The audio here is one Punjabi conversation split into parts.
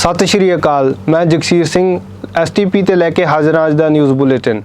ਸਤਿ ਸ਼੍ਰੀ ਅਕਾਲ, ਮੈਂ ਜਗਸੀਰ ਸਿੰਘ ਐਸਟੀਪੀ ਤੇ ਲੈ ਕੇ ਹਾਜ਼ਰ ਹਾਂ ਅੱਜ ਦਾ ਨਿਊਜ਼ ਬੁਲੇਟਿਨ।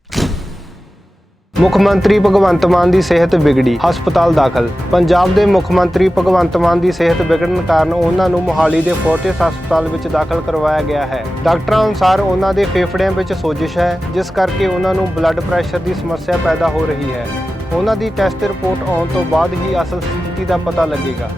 ਮੁੱਖ ਮੰਤਰੀ ਭਗਵੰਤ ਮਾਨ ਦੀ ਸਿਹਤ ਵਿਗੜੀ, ਹਸਪਤਾਲ ਦਾਖਲ। ਪੰਜਾਬ ਦੇ ਮੁੱਖ ਮੰਤਰੀ ਭਗਵੰਤ ਮਾਨ ਦੀ ਸਿਹਤ ਵਿਗੜਨ ਕਾਰਨ ਉਹਨਾਂ ਨੂੰ ਮੋਹਾਲੀ ਦੇ ਫੋਰਟਿਸ ਹਸਪਤਾਲ ਵਿੱਚ ਦਾਖਲ ਕਰਵਾਇਆ ਗਿਆ ਹੈ। ਡਾਕਟਰਾਂ ਅਨੁਸਾਰ ਉਹਨਾਂ ਦੇ ਫੇਫੜਿਆਂ ਵਿੱਚ ਸੋਜਿਸ਼ ਹੈ, ਜਿਸ ਕਰਕੇ ਉਹਨਾਂ ਨੂੰ ਬਲੱਡ ਪ੍ਰੈਸ਼ਰ ਦੀ ਸਮੱਸਿਆ ਪੈਦਾ ਹੋ ਰਹੀ ਹੈ। ਉਹਨਾਂ ਦੀ ਟੈਸਟ ਰਿਪੋਰਟ ਆਉਣ ਤੋਂ ਬਾਅਦ ਹੀ ਅਸਲ ਸਥਿਤੀ ਦਾ ਪਤਾ ਲੱਗੇਗਾ।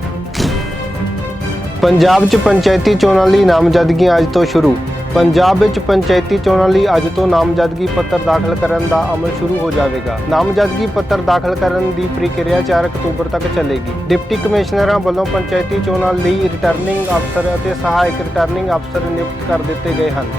ਪੰਜਾਬ 'ਚ ਪੰਚਾਇਤੀ ਚੋਣਾਂ ਲਈ ਨਾਮਜ਼ਦਗੀਆਂ ਅੱਜ ਤੋਂ ਸ਼ੁਰੂ। ਪੰਜਾਬ ਵਿੱਚ ਪੰਚਾਇਤੀ ਚੋਣਾਂ ਲਈ ਅੱਜ ਤੋਂ ਨਾਮਜ਼ਦਗੀ ਪੱਤਰ ਦਾਖਲ ਕਰਨ ਦਾ ਅਮਲ ਸ਼ੁਰੂ ਹੋ ਜਾਵੇਗਾ। ਨਾਮਜ਼ਦਗੀ ਪੱਤਰ ਦਾਖਲ ਕਰਨ ਦੀ ਪ੍ਰਕਿਰਿਆ 4 ਅਕਤੂਬਰ ਤੱਕ ਚੱਲੇਗੀ। ਡਿਪਟੀ ਕਮਿਸ਼ਨਰਾਂ ਵੱਲੋਂ ਪੰਚਾਇਤੀ ਚੋਣਾਂ ਲਈ ਰਿਟਰਨਿੰਗ ਅਫਸਰ ਅਤੇ ਸਹਾਇਕ ਰਿਟਰਨਿੰਗ ਅਫਸਰ ਨਿਯੁਕਤ ਕਰ ਦਿੱਤੇ ਗਏ ਹਨ।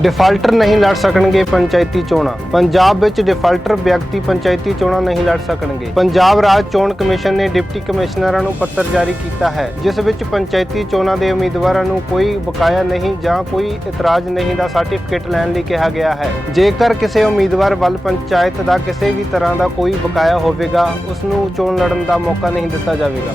ਡਿਫਾਲਟਰ ਨਹੀਂ ਲੜ ਸਕਣਗੇ ਪੰਚਾਇਤੀ ਚੋਣਾਂ। ਪੰਜਾਬ ਵਿੱਚ ਡਿਫਾਲਟਰ ਵਿਅਕਤੀ ਪੰਚਾਇਤੀ ਚੋਣਾਂ ਨਹੀਂ ਲੜ ਸਕਣਗੇ। ਪੰਜਾਬ ਰਾਜ ਚੋਣ ਕਮਿਸ਼ਨ ਨੇ ਡਿਪਟੀ ਕਮਿਸ਼ਨਰਾਂ ਨੂੰ ਪੱਤਰ ਜਾਰੀ ਕੀਤਾ ਹੈ, ਜਿਸ ਵਿੱਚ ਪੰਚਾਇਤੀ ਚੋਣਾਂ ਦੇ ਉਮੀਦਵਾਰਾਂ ਨੂੰ ਕੋਈ ਬਕਾਇਆ ਨਹੀਂ ਜਾਂ ਕੋਈ ਇਤਰਾਜ਼ ਨਹੀਂ ਦਾ ਸਰਟੀਫਿਕੇਟ ਲੈਣ ਲਈ ਕਿਹਾ ਗਿਆ ਹੈ। ਜੇਕਰ ਕਿਸੇ ਉਮੀਦਵਾਰ ਵੱਲ ਪੰਚਾਇਤ ਦਾ ਕਿਸੇ ਵੀ ਤਰ੍ਹਾਂ ਦਾ ਕੋਈ ਬਕਾਇਆ ਹੋਵੇਗਾ, ਉਸ ਨੂੰ ਚੋਣ ਲੜਨ ਦਾ ਮੌਕਾ ਨਹੀਂ ਦਿੱਤਾ ਜਾਵੇਗਾ।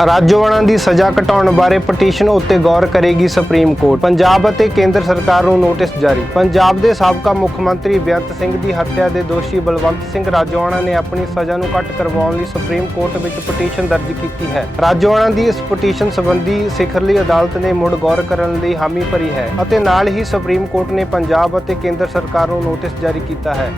ਰਾਜੋਆਣਾ ਦੀ ਸਜ਼ਾ ਘਟਾਉਣ ਬਾਰੇ ਪਟੀਸ਼ਨ ਉੱਤੇ ਗੌਰ ਕਰੇਗੀ ਸੁਪਰੀਮ ਕੋਰਟ। ਪੰਜਾਬ ਅਤੇ ਕੇਂਦਰ ਸਰਕਾਰ ਨੂੰ ਨੋਟਿਸ ਜਾਰੀ। ਪੰਜਾਬ ਦੇ ਸਾਬਕਾ ਮੁੱਖ ਮੰਤਰੀ ਬੇਅੰਤ ਸਿੰਘ ਦੀ ਹੱਤਿਆ ਦੇ ਦੋਸ਼ੀ ਬਲਵੰਤ ਸਿੰਘ ਰਾਜੋਆਣਾ ਨੇ ਆਪਣੀ ਸਜ਼ਾ ਨੂੰ ਘੱਟ ਕਰਵਾਉਣ ਲਈ ਸੁਪਰੀਮ ਕੋਰਟ ਵਿੱਚ ਪਟੀਸ਼ਨ ਦਰਜ ਕੀਤੀ ਹੈ। ਰਾਜੋਆਣਾ ਦੀ ਇਸ ਪਟੀਸ਼ਨ ਸੰਬੰਧੀ ਸਿਖਰਲੀ ਅਦਾਲਤ ਨੇ ਮੁੜ ਗੌਰ ਕਰਨ ਲਈ ਹਾਮੀ ਭਰੀ ਹੈ ਅਤੇ ਨਾਲ ਹੀ ਸੁਪਰੀਮ ਕੋਰਟ ਨੇ ਪੰਜਾਬ ਅਤੇ ਕੇਂਦਰ ਸਰਕਾਰ ਨੂੰ ਨੋਟਿਸ ਜਾਰੀ ਕੀਤਾ ਹੈ।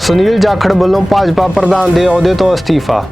ਸੁਨੀਲ ਜਾਖੜ ਵੱਲੋਂ ਭਾਜਪਾ ਪ੍ਰਧਾਨ ਦੇ ਅਹੁਦੇ ਤੋਂ ਅਸਤੀਫਾ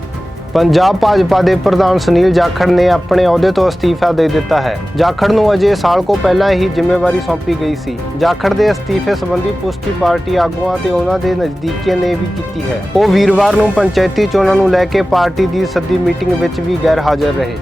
ਪੰਜਾਬ ਭਾਜਪਾ ਦੇ ਪ੍ਰਧਾਨ ਸੁਨੀਲ ਜਾਖੜ ਨੇ ਆਪਣੇ ਅਹੁਦੇ ਤੋਂ ਅਸਤੀਫਾ ਦੇ ਦਿੱਤਾ ਹੈ। ਜਾਖੜ ਨੂੰ ਅਜੇ ਸਾਲ ਕੋ ਪਹਿਲਾਂ ਹੀ ਜ਼ਿੰਮੇਵਾਰੀ ਸੌਂਪੀ ਗਈ ਸੀ। ਜਾਖੜ ਦੇ ਅਸਤੀਫੇ ਸੰਬੰਧੀ ਪੁਸ਼ਟੀ ਪਾਰਟੀ ਆਗੂਆਂ ਤੇ ਉਹਨਾਂ ਦੇ ਨਜ਼ਦੀਕੀਆਂ ਨੇ ਵੀ ਕੀਤੀ ਹੈ। ਉਹ ਵੀਰਵਾਰ ਨੂੰ ਪੰਚਾਇਤੀ ਚੋਣਾਂ ਨੂੰ ਲੈ ਕੇ ਪਾਰਟੀ ਦੀ ਸੱਦੀ ਮੀਟਿੰਗ ਵਿੱਚ ਵੀ ਗੈਰ ਹਾਜ਼ਰ ਰਹੇ।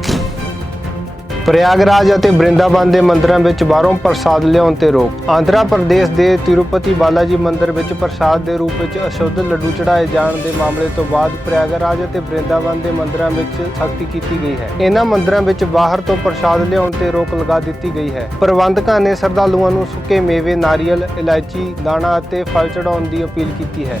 ਪ੍ਰਯਾਗਰਾਜ ਅਤੇ ਬ੍ਰਿੰਦਾਵਨ ਦੇ ਮੰਦਰਾਂ ਵਿੱਚ ਬਾਹਰੋਂ ਪ੍ਰਸਾਦ ਲਿਆਉਣ ਤੇ ਰੋਕ। ਆਂਧਰਾ ਪ੍ਰਦੇਸ਼ ਦੇ ਤਿਰੂਪਤੀ ਬਾਲਾਜੀ ਮੰਦਿਰ ਵਿੱਚ ਪ੍ਰਸਾਦ ਦੇ ਰੂਪ ਵਿੱਚ ਅਸ਼ੁੱਧ ਲੱਡੂ ਚੜਾਏ ਜਾਣ ਦੇ ਮਾਮਲੇ ਤੋਂ ਬਾਅਦ ਪ੍ਰਯਾਗਰਾਜ ਅਤੇ ਬ੍ਰਿੰਦਾਵਨ ਦੇ ਮੰਦਰਾਂ ਵਿੱਚ ਸਖਤੀ ਕੀਤੀ ਗਈ ਹੈ। ਇਹਨਾਂ ਮੰਦਰਾਂ ਵਿੱਚ ਬਾਹਰ ਤੋਂ ਪ੍ਰਸਾਦ ਲਿਆਉਣ ਤੇ ਰੋਕ ਲਗਾ ਦਿੱਤੀ ਗਈ ਹੈ। ਪ੍ਰਬੰਧਕਾਂ ਨੇ ਸ਼ਰਧਾਲੂਆਂ ਨੂੰ ਸੁੱਕੇ ਮੇਵੇ, ਨਾਰੀਅਲ, ਇਲਾਇਚੀ, ਦਾਣਾ ਅਤੇ ਫਲ ਚੜਾਉਣ ਦੀ ਅਪੀਲ ਕੀਤੀ ਹੈ।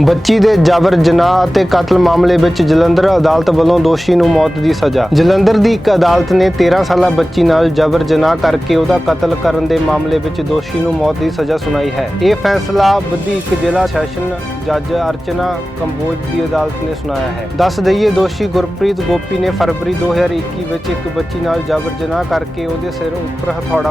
ਬੱਚੀ ਦੇ ਜਬਰ ਜਨਾਹ ਅਤੇ ਕਤਲ ਮਾਮਲੇ ਵਿੱਚ ਜਲੰਧਰ ਅਦਾਲਤ ਵੱਲੋਂ ਦੋਸ਼ੀ ਨੂੰ ਮੌਤ ਦੀ ਸਜ਼ਾ। ਜਲੰਧਰ ਦੀ ਇੱਕ ਅਦਾਲਤ ਨੇ 13 ਸਾਲਾ ਬੱਚੀ ਨਾਲ ਜਬਰ ਜਨਾਹ ਕਰਕੇ ਉਹਦਾ ਕਤਲ ਕਰਨ ਦੇ ਮਾਮਲੇ ਵਿੱਚ ਦੋਸ਼ੀ ਨੂੰ ਮੌਤ ਦੀ ਸਜ਼ਾ ਸੁਣਾਈ ਹੈ। ਇਹ ਫੈਸਲਾ ਵਧੀਕ ਜ਼ਿਲ੍ਹਾ ਸੈਸ਼ਨ ਜੱਜ ਅਰਚਨਾ ਕੰਬੋਜ ਦੀ ਅਦਾਲਤ ਨੇ ਸੁਣਾਇਆ ਹੈ। ਦੱਸ ਦਈਏ, ਦੋਸ਼ੀ ਗੁਰਪ੍ਰੀਤ ਗੋਪੀ ਨੇ ਫਰਵਰੀ 2021 ਵਿੱਚ ਇੱਕ ਬੱਚੀ ਨਾਲ ਜਬਰ ਜਨਾਹ ਕਰਕੇ ਉਹਦੇ ਸਿਰ ਉੱਪਰ ਹਥੌੜਾ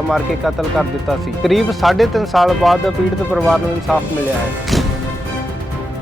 ਮਾਰ ਕੇ ਕਤਲ ਕਰ ਦਿੱਤਾ ਸੀ। ਕਰੀਬ 3.5 ਸਾਲ ਬਾਅਦ ਪੀੜਤ ਪਰਿਵਾਰ ਨੂੰ ਇਨਸਾਫ ਮਿਲਿਆ ਹੈ।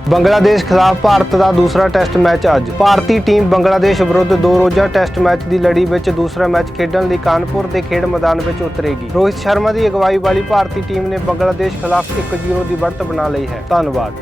ਬੰਗਲਾਦੇਸ਼ ਖਿਲਾਫ ਭਾਰਤ ਦਾ ਦੂਸਰਾ ਟੈਸਟ ਮੈਚ ਅੱਜ ਭਾਰਤੀ ਟੀਮ ਬੰਗਲਾਦੇਸ਼ ਵਿਰੁੱਧ ਦੋ ਰੋਜ਼ਾ ਟੈਸਟ ਮੈਚ ਦੀ ਲੜੀ ਵਿੱਚ ਦੂਸਰਾ ਮੈਚ ਖੇਡਣ ਲਈ ਕਾਨਪੁਰ ਦੇ ਖੇਡ ਮੈਦਾਨ ਵਿੱਚ ਉਤਰੇਗੀ ਰੋਹਿਤ ਸ਼ਰਮਾ ਦੀ ਅਗਵਾਈ ਵਾਲੀ ਭਾਰਤੀ ਟੀਮ ਨੇ ਬੰਗਲਾਦੇਸ਼ ਖਿਲਾਫ 1-0 ਦੀ बढ़त ਬਣਾ ਲਈ ਹੈ ਧੰਨਵਾਦ